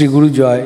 শ্রী গুরু জয়,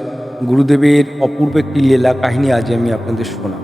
গুরুদেবের অপূর্ব একটি লীলা কাহিনী আজ আমি আপনাদের শোনাব।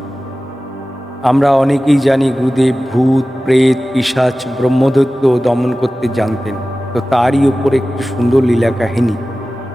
আমরা অনেকেই জানি গুরুদেব ভূত, প্রেত পিসাচ ব্রহ্মদৈত্য দমন করতে জানতেন। তো তারই ওপর একটি সুন্দর লীলা কাহিনী।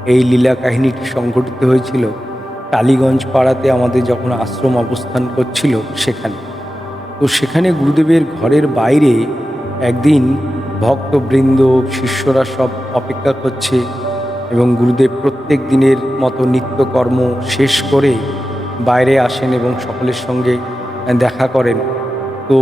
এই লীলা কাহিনীটি সংঘটিত হয়েছিল টালিগঞ্জ পাড়াতে আমাদের যখন আশ্রম অবস্থান করছিল সেখানে। তো সেখানে গুরুদেবের ঘরের বাইরে একদিন ভক্তবৃন্দ, শিষ্যরা সব অপেক্ষা করছে। এবং গুরুদেব প্রত্যেক দিনের মতো নিত্যকর্ম শেষ করে বাইরে আসেন এবং সকলের সঙ্গে দেখা করেন। তো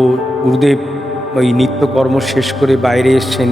গুরুদেব ওই নিত্যকর্ম শেষ করে বাইরে এসছেন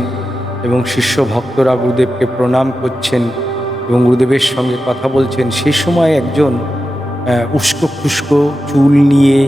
এবং শিষ্য ভক্তরা গুরুদেবকে প্রণাম করছেন এবং গুরুদেবের সঙ্গে কথা বলছেন। সেই সময় একজন উস্কো খুস্কো চুল নিয়ে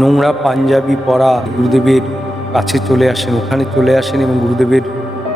নোংরা পাঞ্জাবি পরা গুরুদেবের কাছে চলে আসেন। ওখানে চলে আসেন এবং গুরুদেবের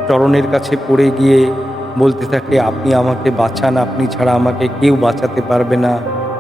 চরণের কাছে পড়ে গিয়ে বলতে থাকে, আপনি আমাকে বাঁচান, আপনি ছাড়া আমাকে কেউ বাঁচাতে পারবে না,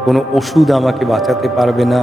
কোনো ওষুধ আমাকে বাঁচাতে পারবে না।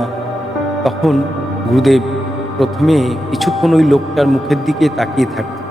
তখন গুরুদেব প্রথমে কিছুক্ষণ ওই লোকটার মুখের দিকে তাকিয়ে থাকতেন।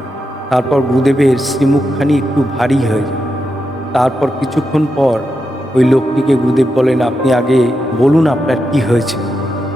তারপর গুরুদেবের শ্রীমুখখানি একটু ভারী হয়ে যায়। তারপর কিছুক্ষণ পর ওই লোকটিকে গুরুদেব বলেন, আপনি আগে বলুন আপনার কি হয়েছে?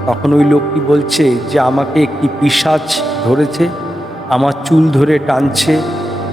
তখন ওই লোকটি বলছে যে, আমাকে একটি পিসাচ ধরেছে, আমার চুল ধরে টানছে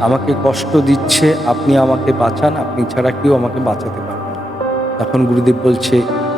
আমাকে কষ্ট দিচ্ছে, আপনি আমাকে বাঁচান, আপনি ছাড়া কেউ আমাকে বাঁচাতে পারবে তখন গুরুদেব বলছে,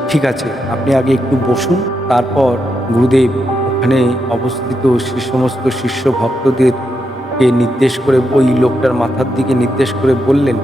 ঠিক আছে, আপনি আগে একটু বসুন, তারপর গুরুদেব ওখানে অবস্থিত সে সমস্ত শিষ্য ভক্তদেরকে নির্দেশ করে, ওই লোকটার মাথার দিকে নির্দেশ করে বললেন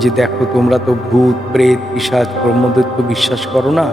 যে, দেখো, তোমরা তো ভূত, প্রেত পিসাচ ব্রহ্মদৈত্য বিশ্বাস করো না,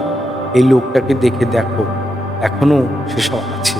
এই লোকটাকে দেখে দেখো এখনও সেসব আছে।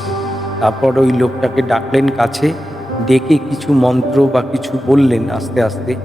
তারপর ওই লোকটাকে ডাকলেন কাছে ডেকে কিছু মন্ত্র বা কিছু বললেন আস্তে আস্তে।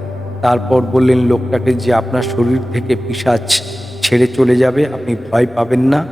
তারপর বললেন, লোকটাকে যে আপনার শরীর থেকে পিসাচ ছেড়ে চলে যাবে, আপনি ভয় পাবেন না,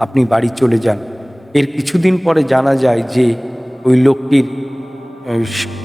আপনি বাড়ি চলে যান। এর কিছুদিন পরে জানা যায় যে, ওই লোকটির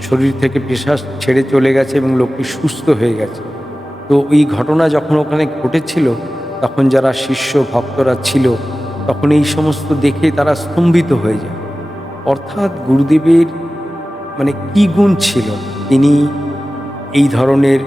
শরীর থেকে পেশাস ছেড়ে চলে গেছে এবং লোকটি সুস্থ হয়ে গেছে। তো এই ঘটনা যখন ওখানে ঘটেছিল, তখন যারা শিষ্য ভক্তরা ছিল, তখন এই সমস্ত দেখে তারা স্তম্ভিত হয়ে যায়। অর্থাৎ গুরুদেবের মানে কি গুণ ছিল? তিনি এই ধরনের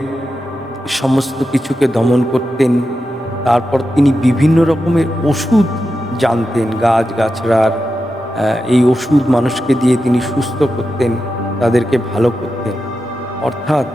সমস্ত কিছুকে দমন করতেন, তারপর তিনি বিভিন্ন রকমের ওষুধ জানতেন গাছ গাছড়ার এই ওষুধ মানুষকে দিয়ে তিনি সুস্থ করতেন, তাদেরকে ভালো করতেন। অর্থাৎ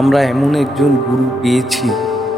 আমরা এমন একজন গুরু পেয়েছি,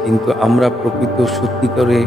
কিন্তু আমরা প্রকৃত সত্যিকারে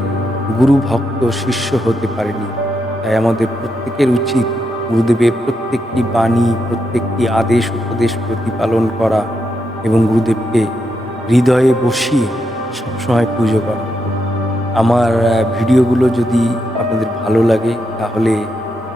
গুরু ভক্ত শিষ্য হতে পারিনি। তাই আমাদের প্রত্যেকের উচিত গুরুদেবের প্রত্যেকটি বাণী, প্রত্যেকটি আদেশ, উপদেশ প্রতিপালন করা এবং গুরুদেবকে হৃদয়ে বসিয়ে সবসময় পুজো করা। আমার ভিডিওগুলো যদি আপনাদের ভালো লাগে, তাহলে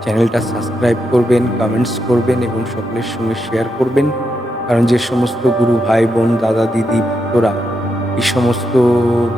চ্যানেলটা সাবস্ক্রাইব করবেন, কমেন্টস করবেন এবং সকলের সঙ্গে শেয়ার করবেন। কারণ যে সমস্ত গুরু ভাই, বোন, দাদা, দিদি, ভক্তরা এই সমস্ত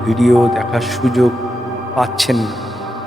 ভিডিও দেখার সুযোগ পাচ্ছেন না।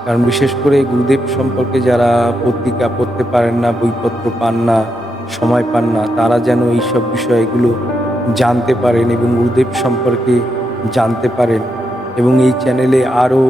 কারণ বিশেষ করে গুরুদেব সম্পর্কে যারা পত্রিকা পড়তে পারেন না, বইপত্র পান না, সময় পান না, তারা যেন এই সব বিষয়গুলো জানতে পারেন এবং গুরুদেব সম্পর্কে জানতে পারেন। এবং এই চ্যানেলে আরও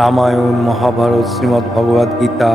রামায়ণ, মহাভারত, শ্রীমদ্ ভগবদ গীতা,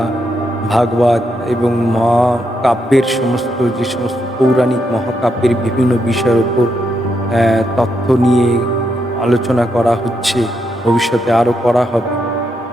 ভাগবত এবং মহাকাব্যের সমস্ত, যে সমস্ত পৌরাণিক মহাকাব্যের বিভিন্ন বিষয়ের ওপর তথ্য নিয়ে আলোচনা করা হচ্ছে, ভবিষ্যতে আরও করা হবে।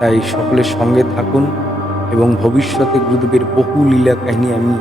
তাই সকলের সঙ্গে থাকুন এবং ভবিষ্যতে গুরুদেবের বহু লীলা কাহিনী আমি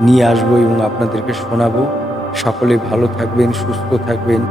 নিয়ে আসব এবং আপনাদেরকে শোনাবো। সকলে ভালো থাকবেন, সুস্থ থাকবেন।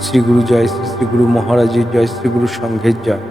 শ্রীগুরু জয় শ্রী শ্রী গুরু মহারাজের জয়, শ্রী গুরু সংঘের জয়।